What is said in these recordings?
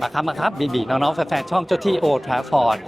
มาครับมาครับบีบีน้องๆแฟนๆช่องเจ้าที่โอทราฟอร์ด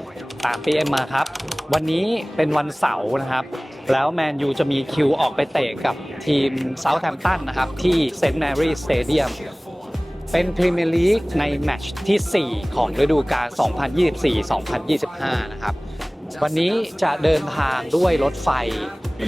ตามพีเอ็มมาครับ วันนี้เป็นวันเสาร์นะครับ แล้วแมนยูจะมีคิวออกไปเตะกับทีมเซาท์แ m ม t ตันนะครับ ที่เซนต์แมรี่สเตเดียมเป็นพรีเมียร์ลีกในแมตช์ที่ 4 ของฤดูกาล 2024-2025 นะครับ วันนี้จะเดินทางด้วยรถไฟ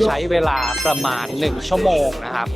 ใช้เวลาประมาณ 1 ชั่วโมงนะครับ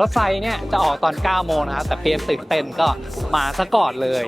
รถไฟเนี่ยจะออกตอน 9 โมงนะครับ แต่เพียนตื่นเต้นก็มาซะก่อนเลย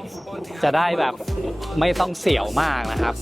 จะได้แบบไม่ต้องเสี่ยวมากนะครับ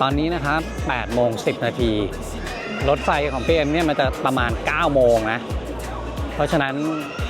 ตอนนี้นะครับ 8 โมง 10 นาที รถไฟของ PM เนี่ยมันจะประมาณ 9 โมงนะ เพราะฉะนั้น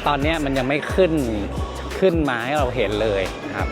ตอนนี้มันยังไม่ขึ้นขึ้นมาให้เราเห็นเลยนะครับ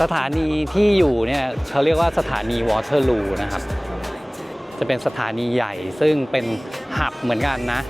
สถานีที่อยู่เนี่ยเขาเรียกว่าสถานีวอเตอร์ลูนะครับ จะเป็นสถานีใหญ่ซึ่งเป็น หับเหมือนกันนะ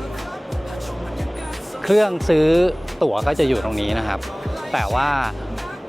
เครื่องซื้อตั๋วก็จะอยู่ตรงนี้นะครับ แต่ว่า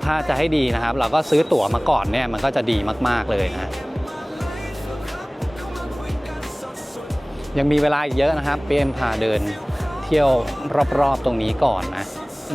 ถ้าจะให้ดีนะครับ เราก็ซื้อตั๋วมาก่อนเนี่ยมันก็จะดีมาก ๆเลยนะ ยังมีเวลาอีกเยอะนะครับเอ็มพาเดินเที่ยวรอบๆตรงนี้ก่อนนะ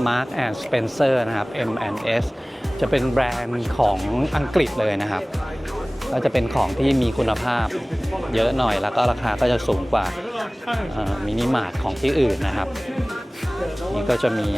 Mark and Spencer นะครับ M&S จะเป็นแบรนด์ของอังกฤษเลยนะครับ ก็จะเป็นของที่มีคุณภาพเยอะหน่อยแล้วก็ราคาก็จะสูงกว่า มินิมาร์ทของที่อื่นนะครับ นี่ก็จะมี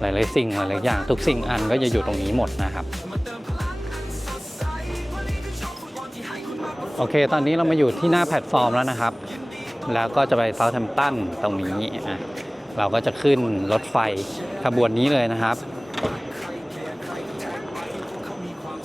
หลายๆสิ่งหลายๆอย่างทุกสิ่งอันก็จะอยู่ตรงนี้หมดนะครับโอเค ตอนนี้เรามาอยู่ที่หน้าแพลตฟอร์มแล้วนะครับ แล้วก็จะไปเซาท์แ m มตันตรงนี้อะเราก็จะขึ้นรถไฟขบวนนี้เลยนะครับ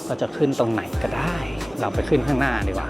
เราจะขึ้นตรงไหนก็ได้ เราไปขึ้นข้างหน้าดีกว่า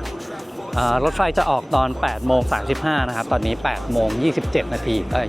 รถไฟจะออกตอน8โมง35นะครับ ตอนนี้8โมง27 นาทีก็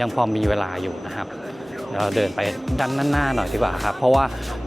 ยังพอมีเวลาอยู่นะครับเราเดินไปด้านหน้าหน่อยดีกว่าครับ เพราะว่า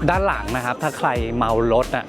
ด้านหลังนะครับ ถ้าใครเมารถอะ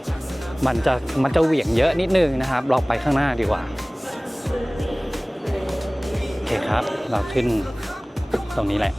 มันจะมันจะเหวี่ยงเยอะนิดนึงนะครับ เราไปข้างหน้าดีกว่าโอเคครับ เราขึ้นตรงนี้แหละ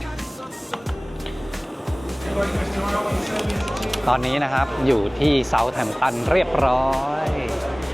ตอนนี้นะครับอยู่ที่เซาท์แ m ม t ตันเรียบร้อย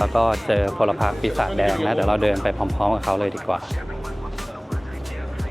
แล้วก็เจอพลพรรคปีศาจแดงนะ เดี๋ยวเราเดินไปพร้อมๆกับเขาเลยดีกว่า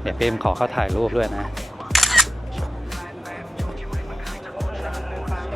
เดี๋ยวเปมขอเขาถ่ายรูปด้วยนะ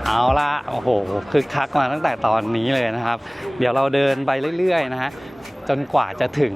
เอาละโอ้โหคึกคักมาตั้งแต่ตอนนี้เลยนะครับ เดี๋ยวเราเดินไปเรื่อยๆนะฮะ จนกว่าจะถึง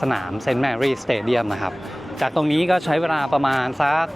สนามเซนต์แมรี่สเตเดียมนะครับ จากตรงนี้ก็ใช้เวลาประมาณสัก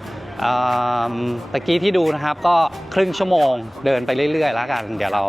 ตะกี้ที่ดูนะครับก็ครึ่งชั่วโมงเดินไปเรื่อยๆ แล้วกัน เดี๋ยวเรา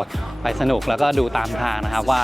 ไปสนุกแล้วก็ดูตามทางนะครับว่า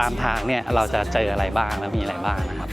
ตามทางเนี่ยเราจะเจออะไรบ้างและมีอะไรบ้างนะครับ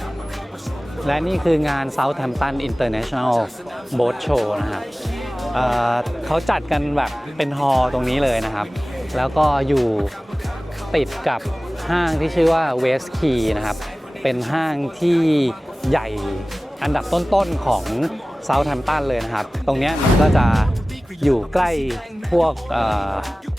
และนี่คืองาน Southampton International Boat Show นะครับเเขาจัดกันแบบเป็นฮอล์ตรงนี้เลยนะครับ แล้วก็อยู่ติดกับห้างที่ชื่อว่า West Key นะครับ เป็นห้างที่ใหญ่อันดับต้นๆของ เซาท์แฮมป์ตันเลยนะครับ ตรงเนี้ยมันก็จะอยู่ใกล้พวก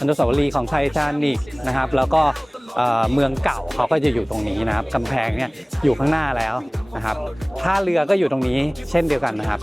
อนุสาวรีย์ของไททานิกนะครับ แล้วก็เมืองเก่าเขาก็จะอยู่ตรงนี้นะครับกำแพงเนี่ยอยู่ข้างหน้าแล้วนะครับท่าเรือก็อยู่ตรงนี้เช่นเดียวกันนะครับ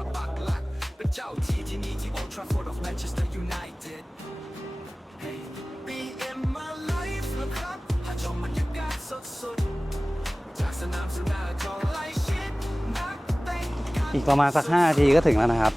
อีกประมาณสัก5นาทีก็ถึงแล้วนะครับ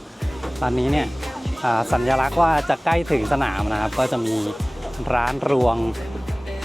ตอนนี้เนี่ยอ่าสัญลักษณ์ว่าจะใกล้ถึงสนามนะครับ ก็จะมีร้านรวง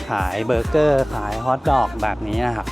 ขายเบอร์เกอร์ขายฮอทดอกแบบนี้นะครับ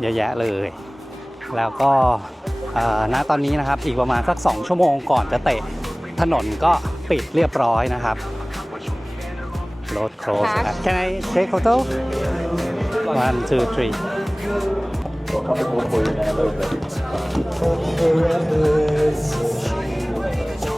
เยอะแยะเลย แล้วก็เอ่อณตอนนี้นะครับอีกประมาณสัก 2 ชั่วโมงก่อนจะเตะถนนก็ปิดเรียบร้อยนะครับ Road close ครับ Can I take photo one two three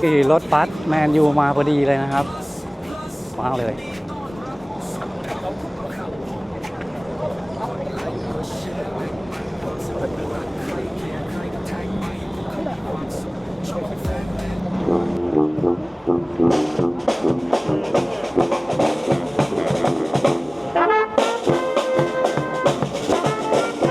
ขี่รถบัสแมนยูมาพอดีเลยนะครับว้าวเลย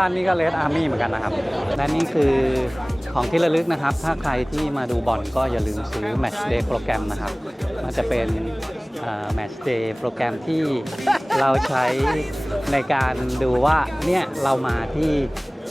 ทำตันนี่ก็เลดอาร์มี่เหมือนกันนะครับ และนี่คือของที่ระลึกนะครับ ถ้าใครที่มาดูบอลก็อย่าลืมซื้อ Match Day โปรแกรมนะครับ มันจะเป็นแมตช์เดย์โปรแกรมที่เราใช้ในการดูว่าเนี่ยเรามาที่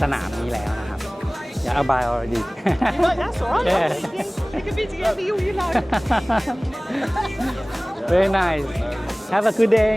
สนามนี้แล้วนะครับ อย่าเอาบายออร์ดี That's all right. Yeah. You can be together all you like. Very nice Have a good day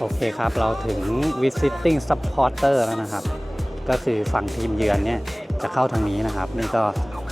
โอเคครับ เราถึง visiting supporter แล้วนะครับ ก็คือฝั่งทีมเยือนเนี่ยจะเข้าทางนี้นะครับ นี่ก็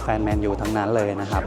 แฟนแมนยูทั้งนั้นเลยนะครับ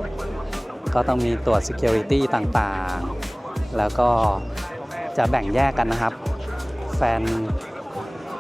ก็ต้องมีตรวจ security ต่างๆ แล้วก็จะแบ่งแยกกันนะครับ แฟน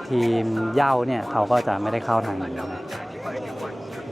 ทีมเย้าเนี่ยเขาก็จะไม่ได้เข้าทางนี้นะ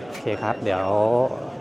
โอเคครับ เดี๋ยว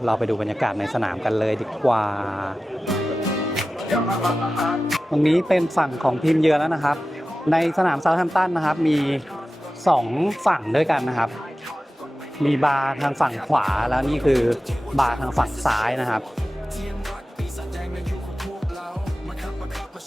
เราไปดูบรรยากาศในสนามกันเลยดีกว่า ตรงนี้เป็นฝั่งของทีมเยือนแล้วนะครับ ในสนามเซาท์แฮมป์ตันนะครับ มี 2 ฝั่งด้วยกันนะครับ มีบาร์ทางฝั่งขวาแล้วนี่คือบาร์ทางฝั่งซ้ายนะครับ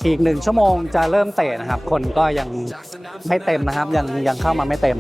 อีกหนึ่งชั่วโมงจะเริ่มเตะนะครับ คนก็ยังไม่เต็มนะครับ ยังยังเข้ามาไม่เต็ม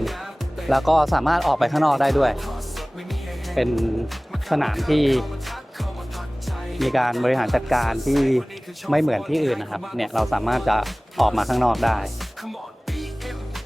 แล้วก็สามารถออกไปข้างนอกได้ด้วย เป็นสนามที่ มีการบริหารจัดการที่ไม่เหมือนที่อื่นนะครับ เนี่ยเราสามารถจะออกมาข้างนอกได้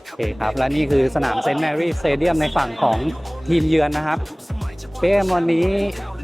โอเคครับ และนี่คือสนามเซนต์แมรี่สเตเดียมในฝั่งของทีมเยือนนะครับ เป้มวันนี้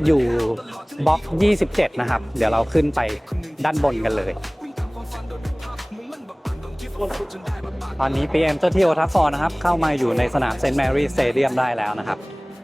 อยู่บล็อก 27 นะครับ เดี๋ยวเราขึ้นไปด้านบนกันเลย ตอนนี้ PM เจ้าที่โอทัฟฟอร์นะครับ เข้ามาอยู่ในสนามเซนต์แมรี่สเตเดียมได้แล้วนะครับ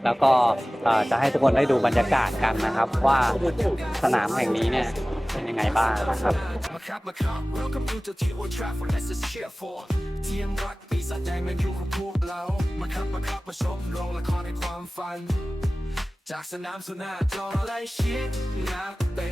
แล้วก็จะให้ทุกคนได้ดูบรรยากาศกันนะครับ ว่าสนามแห่งนี้เนี่ยเป็นยังไงบ้างนะครับทีมรักปีศาจแดงแมนยูของพวกเรามาครับมาครับมาชมโรงละครในความฝัน จากสนามสู่หน้าจอไลชิดนักเตะ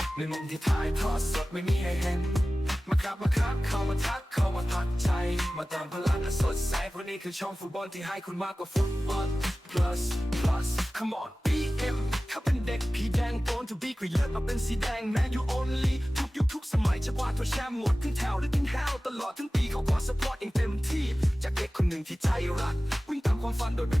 ในมุมที่ถ่ายทอดสดไม่มีให้เห็น มาครับมาครับเข้ามาทักเข้ามาทักใจ มาเติมพลังและสดใสเพราะนี่คือช่องฟุตบอลที่ให้คุณมากกว่าฟุตบอล plus plus come on BM ถ้าเป็นเด็กพี่แดง born to be green เลือดมาเป็นสีแดง man you only ทุกยุคทุกสมัยจะวาดตัวแชมป์หมดขึ้นแถวหรือขึ้นแถวตลอดทั้งปีเขาก็สปอร์ตอย่างเต็มที่ จากเด็กคนหนึ่งที่ใจรัก วิ่งตามความฝันโดยไม่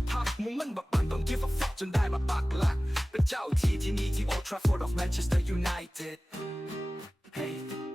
พักมุ่งมั่นบักบันต้อง give a fuck จนได้มาปักหลัก เป็นเจ้าที่ที่นี่ที่ Old Trafford of Manchester United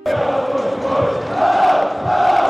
hey หม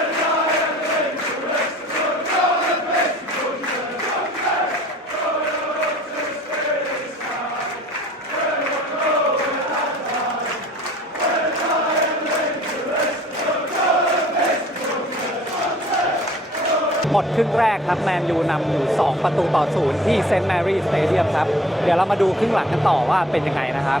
แรกครับแมนยูนำอยู่ 2 ประตูต่อศูนย์ที่เซนต์แมรี่สเตเดียมครับ เดี๋ยวเรามาดูครึ่งหลังกันต่อว่าเป็นยังไงนะครับ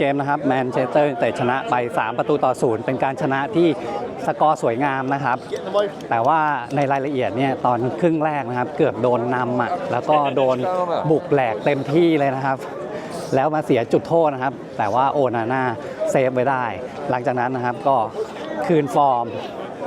เกมนะครับแมนเชสเตอร์แต่ชนะไป 3 ประตูต่อศูนย์เป็นการชนะที่สกอร์สวยงามนะครับ แต่ว่าในรายละเอียดเนี่ยตอนครึ่งแรกนะครับ เกือบโดนนำอะแล้วก็โดนบุกแหลกเต็มที่เลยนะครับ แล้วมาเสียจุดโทษนะครับ แต่ว่าโอนาน่าเซฟไว้ได้ หลังจากนั้นนะครับก็คืนฟอร์ม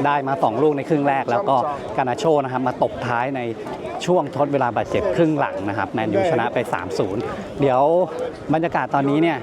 ได้มา 2 ลูกในครึ่งแรก แล้วก็กานาโชนะครับมาตบท้ายในช่วงทดเวลาบาดเจ็บครึ่งหลังนะครับแมนยูชนะไป 3-0 เดี๋ยวบรรยากาศตอนนี้เนี่ย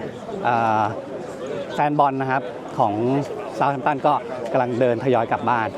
แฟนบอลนะครับของซา u t แฮมป์ตันก็กำลังเดินทยอยกลับบ้าน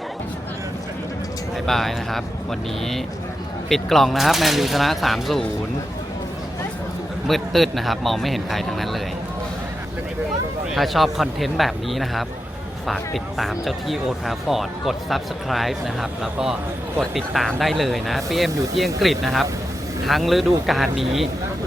บายบายนะครับ วันนี้ปิดกล่องนะครับ แมนยูชนะ 3-0 มืดตึดนะครับ มองไม่เห็นใครทั้งนั้นเลย ถ้าชอบคอนเทนต์แบบนี้นะครับ ฝากติดตามเจ้าที่โอทราฟอร์ด กด Subscribe นะครับ แล้วก็กดติดตามได้เลยนะ PM อยู่ที่อังกฤษนะครับ ทั้งฤดูกาลนี้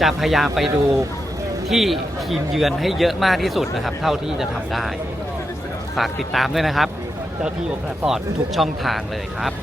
จะพยายามไปดู ที่ทีมเยือนให้เยอะมากที่สุดนะครับ เท่าที่จะทำได้ ฝากติดตามด้วยนะครับ เจ้าที่โอทราฟอร์ดทุกช่องทางเลยครับ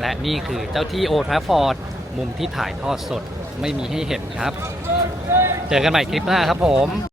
และนี่คือเจ้าที่โอทราฟอร์ดมุมที่ถ่ายทอดสดไม่มีให้เห็นครับ เจอกันใหม่คลิปหน้าครับผม